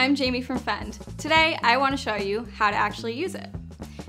I'm Jamie from Fend. Today, I want to show you how to actually use it.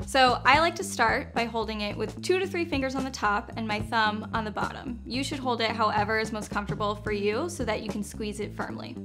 So I like to start by holding it with two to three fingers on the top and my thumb on the bottom. You should hold it however is most comfortable for you so that you can squeeze it firmly.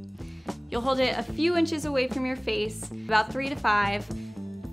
You'll hold it a few inches away from your face, about three to five,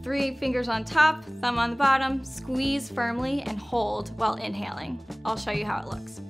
Three fingers on top, thumb on the bottom, squeeze firmly and hold while inhaling. I'll show you how it looks.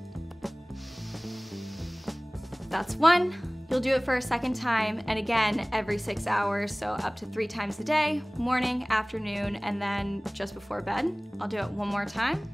That's one. You'll do it for a second time and again every six hours, so up to three times a day, morning, afternoon, and then just before bed. I'll do it one more time.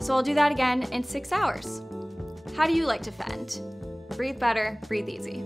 So I'll do that again in six hours. How do you like to fend? Breathe better, breathe easy.